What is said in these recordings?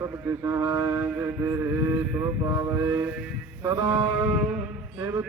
ਸਭ ਕਿਛ ਹੈ ਜੇ ਦੇ ਸੋ ਪਾਵੇ, ਸਦਾ ਸਿਵਤ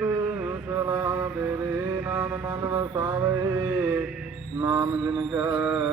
ਸਲਾਹ ਤੇਰੇ ਨਾਮ ਮਨ ਵਸਾਵੇ। ਨਾਮ ਜਿਨ ਕੈ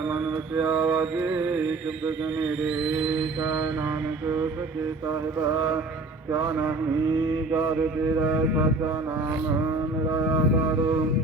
ਮਨ ਵਸਿਆ ਵਾਜੇ ਸ਼ਬਦ ਗਨੇਰੇ ਕਾ ਨਾਨਕ ਸਚੇ ਸਾਹਿਬਾ। ਕਿਆ ਨਹੀਂ ਗਰ ਤੇਰਾ, ਸਾਚਾ ਨਾਮ ਮੇਰਾ ਆਧਾਰੋ।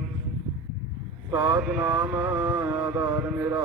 ਸਾਧ ਨਾਮ ਆਧਾਰ ਮੇਰਾ,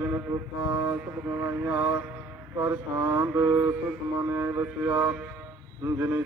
ਜਿਨ ਤੁਸਾਂ ਸਭ ਗਵਾਈਆਂ ਕਰ ਸ਼ਾਂਤ ਸੁਖ ਮਨੇ ਵਸਿਆ, ਜਿਨ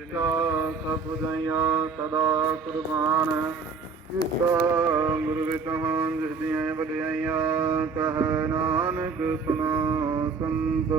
ਸਭ ਜਾਈਆਂ ਸਦਾ ਕੁਰਬਾਨ। ਕੀਤਾ ਗੁਰੂ ਵਿਤਹਾਂ ਜਿਸ ਦੀਆਂ ਵਡਿਆਈਆਂ, ਕਹ ਨਾਨਕ ਸੁਨਾ ਸੰਤ।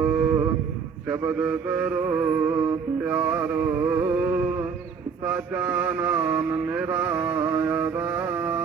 ਸ਼ਬਦ ਕਰੋ, ਪਿਆਰੋ, ਸਾਚਾ ਨਾਮ ਮੇਰਾ ਆਧਾਰ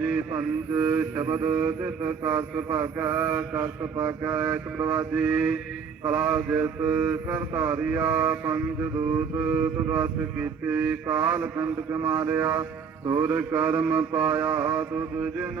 ਵਾਜੀ ਪੰਜ ਸ਼ਬਦ ਤਿਸ ਕਰਤ ਭਾਗੈ ਕਰਤ ਭਾਗੈ ਚਤੁਰਵਾਜੀ ਕਲਾ ਜਿਸ ਕਰਤਾਰੀਆ ਪੰਜ ਦੂਤ ਤੁਦਸ ਕੀਤੀ, ਕਾਲ ਕੰਟਕ ਮਾਰਿਆ ਤੁਰ ਕਰਮ ਪਾਇਆ ਤੁਧ ਜਿਨ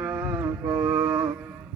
ਕੋ।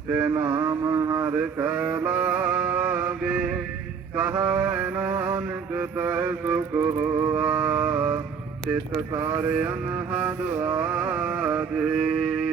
ਤੇ ਨਾਮ ਹਰ ਕੈ ਲਾਗੇ, ਕਹੈ ਨਾਨਕ ਤੈ ਸੁਖ ਹੋਆ। ਚਿਤ ਸਾਰੇ ਅਨਹਦ ਆਦੇ ਆਨੰਦ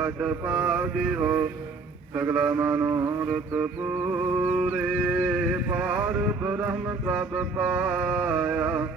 ਸੁਨੋ ਵਟ ਹੋ, ਸਗਲਾ ਮਨੋਰਥ ਪੂਰੇ। ਪਾਰ ਬ੍ਰਹਮ ਪ੍ਰਭ ਪਾਇਆ,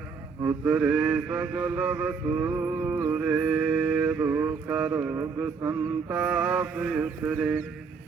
ਉਤਰੇ ਸਗਲ ਵਸੂਰੇ। ਦੁਖ ਰੋਗ ਸੰਤਾਪ ਉਤਰੇ,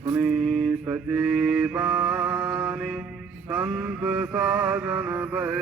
ਸੁਣੀ ਸਜੀ ਬਾਣੀ। ਸੰਤ ਸਾਜਨ ਬੈ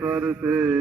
ਸਰ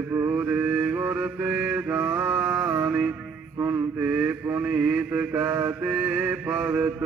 ਪੂਰੇ ਗੁਰ ਤੇ ਜਾਣੀ। ਸੁਨਤੇ ਪੁਨੀਤ ਕਹਤੇ ਭਗਤ,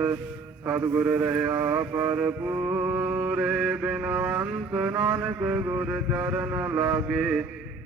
ਸਤਿਗੁਰ ਰਹਾ ਪਰ ਪੂਰੇ ਬਿਨਵੰਤ ਨਾਨਕ ਗੁਰ ਚਰਨ ਲਾਗੇ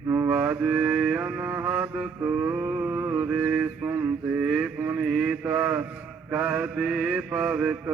ਵਾਜੇ ਅਨਹਦ ਤੂਰੇ ਸੁਨਤੇ ਪੁਨੀਤਾ ਕਹਤੇ ਪਵਿੱਤ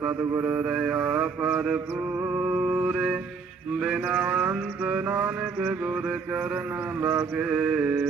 ਸਤਿਗੁਰ ਰਹਾ ਪਰ ਪੂਰੇ ਬਿਨਵੰਤ ਨਾਨਕ ਗੁਰ ਚਰਨ ਲਾਗੇ,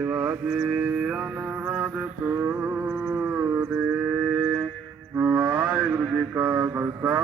ਵਾਜੇ ਅਨਹਦ ਤੂਰੇ ਵਾਹਿਗੁਰੂ ਜੀ ਕਾ ਖਾਲਸਾ,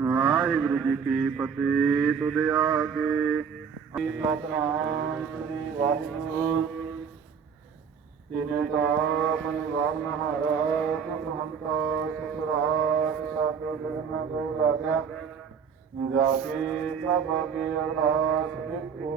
ਵਾਹਿਗੁਰੂ ਜੀ ਕੀ ਫਤਿਹ। ਤੁਧ ਆਗੇ ਸਤਨਾਮ ਸ੍ਰੀ ਵਾਹਿਗੁਰੂ। ਤਿਨੇ ਦਾ ਮਨ ਵਾਰਨ ਹਾਰਾ ਸੁਖ ਹੰਤਾ ਸਾਧੂ ਜਨ ਕੋ ਲਾਗਿਆ ਜਾਕੇ ਸਭ ਅਗੇ ਅਰਦਾਸ ਜਿਤੁ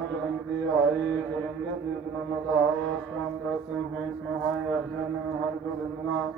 ਨਾਨਕ ਦੇਵ ਜੀ ਆਏ ਗੁਰਿੰਦਰ ਦੀਪ ਨਮਕਾਰ ਸੰਤ ਸਿੰਘ ਸਹਾਇ ਅਰਜਨ, ਹਰ ਗੋਬਿੰਦਨਾ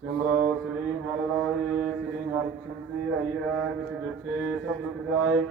ਸਿਮਰੋ, ਸ੍ਰੀ ਹਰਿ ਰਾਏ, ਸ੍ਰੀ ਹਰਿ ਚੰਦੀ ਆਈਆ ਜਿਸ ਜਿਥੇ ਸਭ ਦੁਖ ਜਾਏ।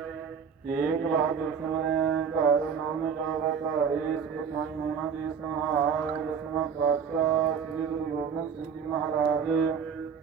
ਏਕ ਬਹਾਦਰ ਸਿਮਰੈ, ਘਰ ਨਾਮ ਜਾਵਾ ਧਾਰੇ, ਸੁਖ ਸਾਈ ਹੋਣਾ ਜੀ ਸਹਾਰ, ਦਸਵਾਂ ਪਾਤਸ਼ਾਹ ਸ੍ਰੀ ਗੁਰੂ ਗੋਬਿੰਦ ਸਿੰਘ ਜੀ ਮਹਾਰਾਜ।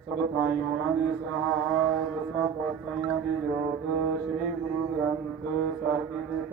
ਸਭ ਥਾਈ ਹੋਣਾ ਦੀ ਸਹਾਰ ਦਸਾਂ ਪਾਤਸ਼ਾਹਾਂ ਦੀ ਜੋਤ, ਸ੍ਰੀ ਗੁਰੂ ਗ੍ਰੰਥ ਸਾਹਿਬ ਜੀ ਦੇ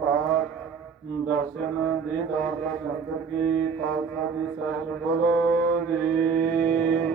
ਦਰਸ਼ਨ ਦੇ ਦਾਤਾ ਸੰਤਰ ਕੀ, ਖਾਲਸਾ ਦੀ ਸਾਹਿਬ ਬੋਲੋ ਜੀ।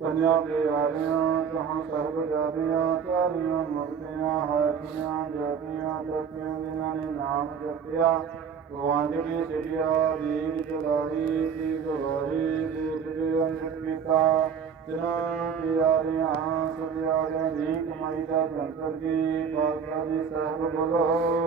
ਪੰਜਾਬ ਦੇ ਆਰਿਆਂ, ਜਹਾਂ ਸਰਬ ਜਾਦੀਆਂ ਚਾਰੀਆਂ ਮੁਕਤਿਆਂ ਹਾਥੀਆਂ ਜਪੀਆਂ ਤਪੀਆਂ ਜਿਨ੍ਹਾਂ ਨੇ ਨਾਮ ਜਪਿਆ ਵਾਂਝੜੀ ਸਿੜਿਆ ਵੀਰ ਜਲਾਈ ਸੀ ਗਵਾਹੀ ਦੇਖ ਦੇ ਅੰਮ੍ਰਿਤ ਪੀਤਾ ਜਿਨ੍ਹਾਂ ਦੇ ਆਰਿਆਂ, ਸਭ ਆਰਿਆਂ ਦੀ ਕਮਾਈ ਦਾ ਸੰਤਰ ਕੀ, ਖਾਲਸਾ ਦੀ ਸਾਹਿਬ ਬੋਲੋ।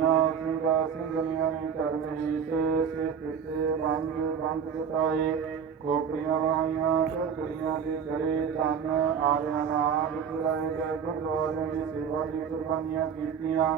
ਜਿਨਾ ਸਿੰਘਾ ਸਿੰਘਨੀਆਂ ਨੇ ਧਰਮ ਹੀਤ ਸੇ ਪਿਤੇ ਬੰਦ ਬੰਦ ਜਤਾਏ ਕੋਪੜੀਆਂ ਵਾਹੀਆਂ ਚੜੀਆਂ ਦੀ ਚੜੇ ਤਨ ਆਰਿਆਂ ਨਾਲ ਤੁਰਾਏ ਗਏ ਗੁਰਦੁਆਰਿਆਂ ਦੀ ਸੇਵਾ ਦੀ ਕੁਰਬਾਨੀਆਂ ਕੀਤੀਆਂ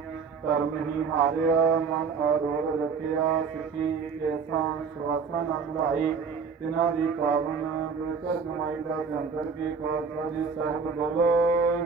ਧਰਮ ਹੀ ਹਾਰਿਆ ਮਨ ਅਰੋੜ ਰੱਖਿਆ ਸਿੱਖੀ ਕੇਸਾਂ ਸਵਾਸਾਂ ਨਾਲ ਨਿਭਾਈ ਤਿਨਾਂ ਦੀ ਪਾਵਨ ਪਵਿੱਤਰ ਕਮਾਈ ਦਾ ਜੰਤਰ ਕੀ ਖਾਲਸਾ ਜੀ ਸਾਹਿਬ ਬੋਲੋ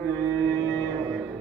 ਜੀ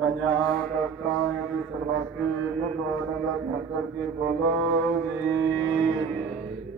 ਪੰਜਾਂ ਤਖਤਾਂ ਦੀ ਸਰਬੱਤੀ ਗੁਰਦੁਆਰਾ ਦਾ ਘਰ ਕੇ ਬੋਲੋ ਜੀ?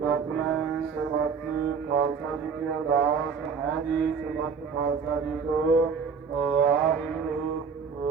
ਪ੍ਰਾਰਥਨਾ ਸਰਬੱਤ ਖਾਲਸਾ ਜੀ ਕੀ ਅਰਦਾਸ ਹੈ ਜੀ? ਸਰਬੱਤ ਖਾਲਸਾ ਜੀ ਕੋ ਵਾਹਿਗੁਰੂ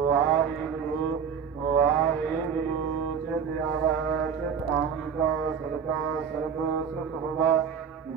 ਵਾਹਿਗੁਰੂ ਵਾਹਿਗੁਰੂ। ਚਿਤ ਆਵਾ ਚਿਤ ਆਨੰਦਾ ਸਦਕਾ ਸਰਬ ਸੁਖ ਹੋਵਾ,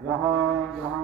ਜਹਾਂ ਜਹਾਂ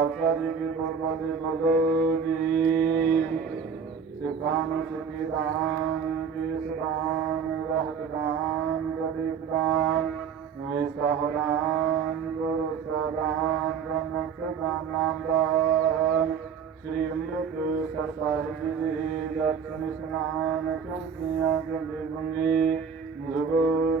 ਇਸ਼ਨਾਨ ਚੌਂਕੀਆਂ ਜੰਦੇ ਗੁੰਗੇ ਜੁਗੋ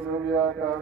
ਕਰ,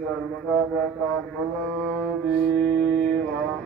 ਧਰਮ ਦਾ ਦਾਤਾਰ ਬੋਲੋ ਦੀਵਾ।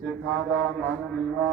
ਸਿੱਖਾਂ ਦਾ ਮਨ ਨੀਵਾ,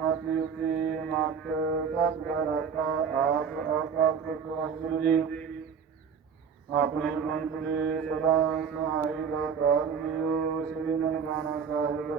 ਮਤਿ ਉਚੀ ਮਤ ਤਤ ਕਰਤਾ ਆਪ ਆਪ ਵਾਹਿਗੁਰੂ ਜੀ। ਆਪਣੇ ਪੰਥ ਦੇ ਸਦਾ ਸਹਾਈ ਦਾ ਤਾਰ ਦਿਓ ਸ੍ਰੀ ਨਨਕਾਣਾ ਸਾਹਿਬ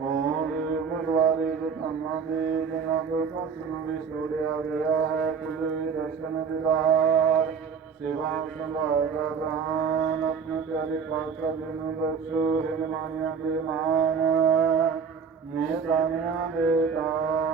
ਹੋਂ ਗੁਰਦੁਆਰੇ ਦੇ ਧੰਮਾਂ ਦੇ ਜਿਨ੍ਹਾਂ ਤੋਂ ਪਰਸ ਵੀ ਛੋੜਿਆ ਗਿਆ ਹੈ, ਕੁਲ ਦਰਸ਼ਨ ਦਿਦਾਰ। ਸੇਵਾ ਸੰਭਾਲ ਦਾ ਦਾਨ, ਆਪਣੇ ਪਿਆਰੇ ਖਾਲਸਾ ਜੀ ਨੂੰ ਬਖਸ਼ੋ ਹਿਰਮਾਨੀਆਂ ਦੇ ਮਾਨ। ਨਿਦਾਨਿਆਂ ਦੇ ਦਾਨ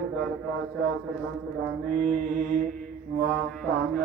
ਕਲਗੀਧਰ ਪਾਤਸ਼ਾਹ ਸਰਬੰਸ ਦਾਨੀ ਵਾਹ ਧੰਨ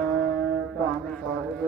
ਧੰਨ ਸਾਹਿਬ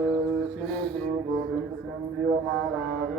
ਸ੍ਰੀ ਗੁਰੂ ਗੋਬਿੰਦ ਸਿੰਘ ਜੀ ਮਹਾਰਾਜ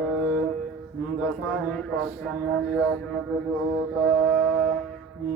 ਦਸਾਂ ਹੀ ਪਾਤਸ਼ਾਹਾਂ ਦੀ ਆਤਮਕ ਜੋਤ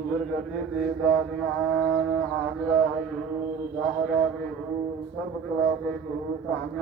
ਗੁਰਗੱਦੀ ਦੇ ਦਾਦਮਾਨ ਹਾਜ਼ਰਾ, ਹਜੂਰ, ਜ਼ਾਹਰਾ ਗੁਰੂ ਸਭ ਕਲਾ ਗੁਰੂ ਧੰਨ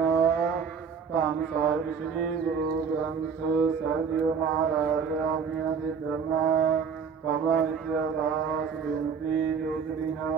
ਧੰਨ ਸਾਹਿਬ ਸ੍ਰੀ ਗੁਰੂ ਗ੍ਰੰਥ ਸਾਹਿਬ ਮਹਾਰਾਜ ਆਮੀਆਂ ਦੇ ਦਰਮਾ ਕਮਲਾ ਵਿੱਚ ਅਰਦਾਸ ਬੇਨਤੀ ਜੋਤਰੀ ਹਾਂ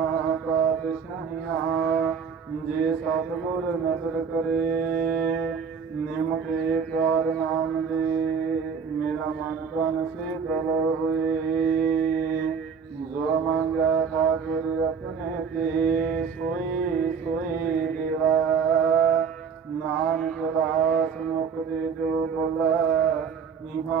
ਨਿਹਾ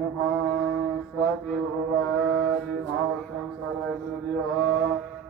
ਉਹਾ ਸਤਿ ਹੋਵਾ ਜੀ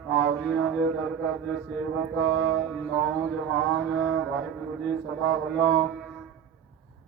ਮਾਵ ਦੇ ਦਰ ਕਰਦੇ ਸੇਵਕ ਨੌਜਵਾਨ ਵਾਹਿਗੁਰੂ ਜੀ ਸਦਾ ਵੱਲੋਂ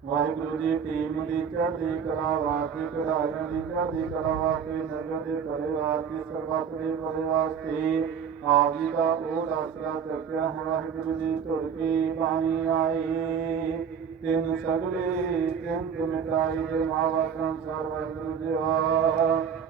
ਵਾਹਿਗੁਰੂ ਜੀ ਟੀਮ ਦੀ ਚੜ੍ਹਦੀ ਕਲਾ ਵਾਸਤੇ ਕਢਾਈਆਂ ਦੀ ਚੜ੍ਹਦੀ ਕਲਾ ਵਾਸਤੇ ਨਗਰ ਦੇ ਭਲੇ ਵਾਸਤੇ ਸਰਬੱਤ ਦੇ ਭਲੇ ਵਾਸਤੇ ਆਪ ਜੀ ਦਾ ਉਹ ਆਸਰਾ ਚੱਕਿਆ ਹੈ ਵਾਹਿਗੁਰੂ ਜੀ ਧੁਰ ਕੀ ਬਾਣੀ ਆਈ ਤਿੰਨ ਸਗਲੇ ਚਿੰਤ ਮਿਟਾਈ ਦੇ ਮਾਵਾ ਸੰਸਾਰ ਵਾਹਿਗੁਰੂ ਜੀ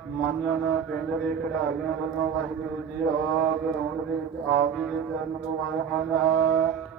ਮੰਨਣ ਪਿੰਡ ਦੇ ਖਿਡਾਰੀਆਂ ਵੱਲੋਂ ਵਾਹਿਗੁਰੂ ਜੀ ਆ ਦੇ ਵਿੱਚ ਆਪ ਜੀ ਦੇ ਚਰਨ ਪਵਾਏ ਹਨ।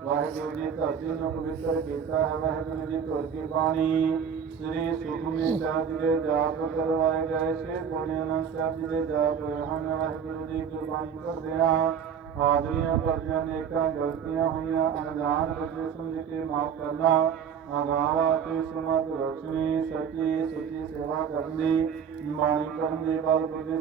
ਵਾਹਿਗੁਰੂ ਜੀ, ਧਰਤੀ ਨੂੰ ਪਵਿੱਤਰ ਕੀਤਾ ਹੈ ਵਾਹਿਗੁਰੂ ਜੀ ਧੁਰ ਪਾਣੀ। ਸ੍ਰੀ ਸੁਖਮਨੀ ਸਾਹਿਬ ਜੀ ਦੇ ਜਾਪ ਕਰਵਾਏ ਗਏ। ਸੇ ਗੁਣਿਆਨੰਦ ਸਾਹਿਬ ਜੀ ਦੇ ਜਾਪ ਹਨ। ਵਾਹਿਗੁਰੂ ਜੀ, ਗੁਰਬਾਣੀ ਪੜ੍ਹਦੇ ਹਾਂ। ਹਾਜ਼ਰੀਆਂ ਭਰਦਿਆਂ ਨੇਕਾਂ ਗਲਤੀਆਂ ਹੋਈਆਂ, ਅਣਜਾਣ ਬੱਚੇ ਸਮਝ ਕੇ ਮਾਫ ਕਰਨਾ ਅਗਾਵਾ ਤੇ ਸਮਤ ਰਖਣੀ ਸੱਚੀ ਸੁੱਚੀ ਸੇਵਾ ਕਰਨੀ ਬਾਣੀ ਪੜ੍ਹਨ ਦੀ, ਬਲ ਬੁੱਧੀ,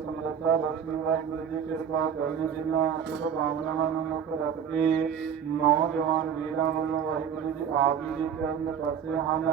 ਸਮਰੱਥਾ ਬਖਸ਼ਣੀ ਵਾਹਿਗੁਰੂ ਜੀ ਕਿਰਪਾ ਕਰਨੀ ਜਿਨ੍ਹਾਂ ਸ਼ੁਭ ਕਾਮਨਾਵਾਂ ਨੂੰ ਮੁੱਖ ਰੱਖ ਕੇ ਨੌਜਵਾਨ ਵੀਰਾਂ ਵੱਲੋਂ ਵਾਹਿਗੁਰੂ ਜੀ ਆਪ ਜੀ ਦੇ ਚਰਨ ਪਾਸੇ ਹਨ।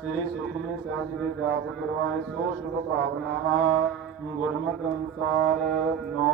ਸ੍ਰੀ ਸੁਖਮਨੀ ਸਾਹਿਬ ਦੇ ਜਾਪ ਕਰਵਾਏ ਸੋ ਸ਼ੁਭ ਭਾਵਨਾਵਾਂ। ਗੁਰਮਤਿ ਅਨੁਸਾਰ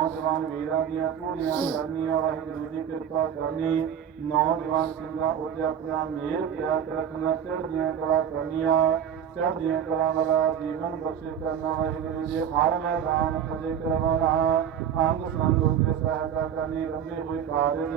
ਨੌਜਵਾਨ ਵੀਰਾਂ ਦੀਆਂ ਪੂਰੀਆਂ ਕਰਨੀਆਂ ਵਾਹਿਗੁਰੂ ਦੀ ਕਿਰਪਾ ਕਰਨੀ, ਨੌਜਵਾਨ ਸਿੰਘਾਂ ਉੱਤੇ ਆਪਣਾ ਮੇਰ ਪਿਆਰ ਰੱਖਣਾ, ਚੜ੍ਹਦੀਆਂ ਕਲਾ ਕਰਨੀਆਂ। ਚੜ੍ਹਦੀਆਂ ਕਲਾ ਵਾਲਾ ਜੀਵਨ ਬਖਸ਼ਿਸ਼ ਕਰਨਾ ਵਾਹਿਗੁਰੂ ਜੀ, ਹਰ ਮੈਦਾਨ ਫਤਿਹ ਕਰਵਾਉਣਾ ਅੰਗ ਸੰਗ ਉੱਤੇ ਸਹਾਇਤਾ ਕਰਨੀ, ਲੰਬੇ ਹੋਏ ਕਾਰਜ,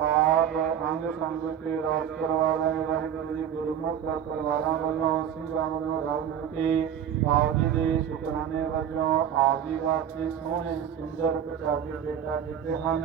ਆਪ ਅੰਗ ਸੰਗ ਉੱਤੇ ਰਾਜ ਕਰਵਾ ਵਾਹਿਗੁਰੂ ਜੀ, ਗੁਰਮੁਖ ਪਰਿਵਾਰਾਂ ਵੱਲੋਂ, ਸਿੰਘਾਂ ਵੱਲੋਂ ਰਲ ਮਿਲ ਕੇ ਆਪ ਜੀ ਦੇ ਸ਼ੁਕਰਾਨੇ ਵਜੋਂ ਆਪ ਜੀ ਵਾਸਤੇ ਸੋਹਣੇ, ਸੁੰਦਰ, ਪੰਜਾਬੀ ਬੇਟਾ ਦਿੱਤੇ ਹਨ।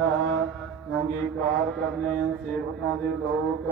ਅੰਗੀਕਾਰ ਕਰਨੇ ਸੇਵਕਾਂ ਦੇ ਲੋਕ।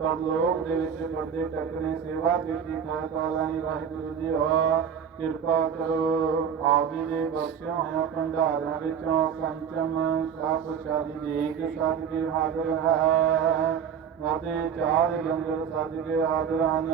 ਪਰਲੋਕ ਦੇ ਵਿੱਚ ਪਰਦੇ ਟੱਕਣੇ, ਸੇਵਾ ਕੀਤੀ ਖਾਲਸਾ ਵਾਹਿਗੁਰੂ ਜੀ ਆ ਕਿਰਪਾ ਕਰੋ, ਆਪ ਦੇ ਬਖਸ਼ਿਆ ਹੋਇਆ ਭੰਡਾਰਿਆਂ ਵਿੱਚੋਂ ਪੰਚਮ ਸਭ ਸ਼ਾਦੀ ਦੇ ਕੇ ਸੱਜ ਹਾਜ਼ਰ ਹੈ। ਅਤੇ ਚਾਰ ਲੰਗਰ ਸੱਜ ਹਾਜ਼ਰ ਹਨ।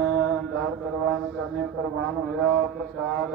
ਦਰ ਪ੍ਰਵਾਨ ਕਰਨੇ, ਪ੍ਰਵਾਨ ਹੋਇਆ ਪ੍ਰਸ਼ਾਦ।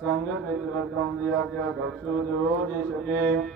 ਸੰਗਤ ਵਿੱਚ ਵਰਤਾਉਣ ਦੀ ਆਗਿਆ ਬਖਸ਼ੋ ਜੋ ਜੀ ਸਕੇ।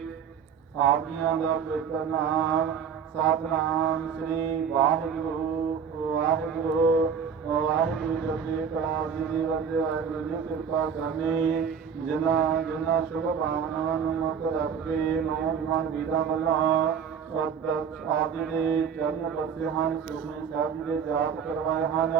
ਆਪ ਦਾ ਪਵਿੱਤਰ ਨਾਮ, ਸਤਨਾਮ ਸ੍ਰੀ ਵਾਹਿਗੁਰੂ ਵਾਹਿਗੁਰੂ ਵਾਹਿਗੁਰੂ ਜਪੀ ਕਲਾ ਜੀ ਦੀ ਵਰਦੇ ਵਾਹਿਗੁਰੂ ਜੀ, ਕਿਰਪਾ ਕਰਨੀ। ਜਿਨ੍ਹਾਂ ਜਿਨ੍ਹਾਂ ਸ਼ੁਭ ਭਾਵਨਾਵਾਂ ਨੂੰ ਮੁੱਖ ਰੱਖ ਕੇ ਨੌਜਵਾਨ ਵੀਰਾਂ ਵੱਲੋਂ ਸਤਿ ਆਦਿ ਦੇ ਚਰਨ ਬਸੇ ਹਨ, ਸੁਖਮਨੀ ਸਾਹਿਬ ਜੀ ਦੇ ਜਾਪ ਕਰਵਾਏ ਹਨ।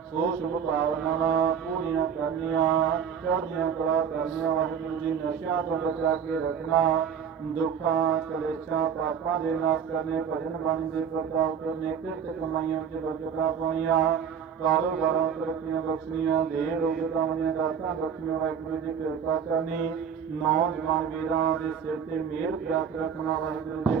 ਸੋ ਸ਼ੁਭ ਭਾਵਨਾਵਾਂ ਪੂਰੀਆਂ ਕਰਨੀਆਂ, ਚੜ੍ਹਦੀਆਂ ਕਲਾ ਕਰਨੀਆਂ, ਵਾਹਿਗੁਰੂ ਜੀ ਨਸ਼ਿਆਂ ਤੋਂ ਬਚਾ ਕੇ ਰੱਖਣਾ। ਦੁੱਖਾਂ, ਕਲੇਸ਼ਾਂ, ਪਾਪਾਂ ਦੇ ਨਾਸ਼ ਕਰਨੇ, ਭਜਨ ਬਾਣੀ ਦੇ ਪ੍ਰਤਾਪ ਕਰਨੇ, ਕਿਰਤ ਕਮਾਈਆਂ ਵਿੱਚ ਬਰਕਤਾਂ ਪਾਉਣੀਆਂ, ਕਾਰੋਬਾਰਾਂ ਤਰੱਕੀਆਂ ਬਖਸ਼ਣੀਆਂ ਦੇ ਰੋਗਤਾਂ ਦੀਆਂ ਦਾਤਾਂ ਬਖਸ਼ਣੀਆਂ, ਵਾਹਿਗੁਰੂ ਜੀ ਕਿਰਪਾ ਕਰਨੀ। ਨੌਜਵਾਨ ਵੀਰਾਂ ਦੇ ਸਿਰ ਤੇ ਮਿਹਰ ਪ੍ਰਾਪਤ ਰੱਖਣਾ ਵਾਹਿਗੁਰੂ ਜੀ,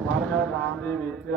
ਹਰ ਮੈਦਾਨ ਦੇ ਵਿੱਚ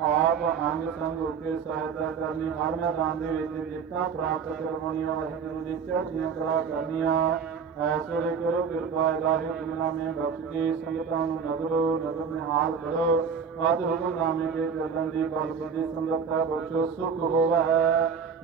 ਆਪ ਅੰਗ ਸੰਗ ਹੋ ਕੇ ਸਹਾਇਤਾ ਕਰਨੀ, ਹਰ ਮੈਦਾਨ ਦੇ ਵਿੱਚ ਜਿੱਤਾਂ ਪ੍ਰਾਪਤ ਕਰਵਾਉਣੀਆਂ, ਵਾਹਿਗੁਰੂ ਜੀ, ਚੜ੍ਹਦੀਆਂ ਕਲਾ ਕਰਨੀਆਂ। ਐਸੋਲੇ ਕਰੋ ਕਿਰਪਾ, ਇਲਾਹੀ ਹੁਕਮਨਾਮੇ ਬਖਸ਼ ਕੇ ਸੰਗਤਾਂ ਨੂੰ ਨਜ਼ਰੋ ਨਜ਼ਰ ਨਿਹਾਲ ਕਰੋ। ਅਦ ਹੁਕਮਨਾਮੇ ਦੇ ਚੱਲਣ ਦੀ ਬਲ ਬੁੱਧੀ ਸਮਰੱਥਾ ਬਖਸ਼ੋ ਸੁਖ ਹੋਵੇ।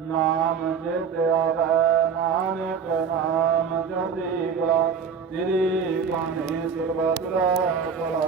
ਨਾਮ ਜਿਤ ਆਵੈ, ਨਾਨਕ ਨਾਮ ਜਪਦੀ ਗਲਾ ਤੇਰੀ ਬਾਣੀ ਸਰਬਤ ਦਾ ਭਲਾ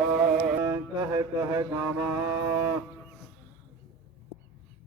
ਕਹਿ ਕਹਿ ਗਾਵਾਂ।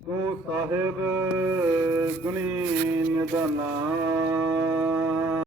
ਤੂੰ ਸਾਹਿਬ ਗੁਣੀ ਨਿਦਾਨਾ।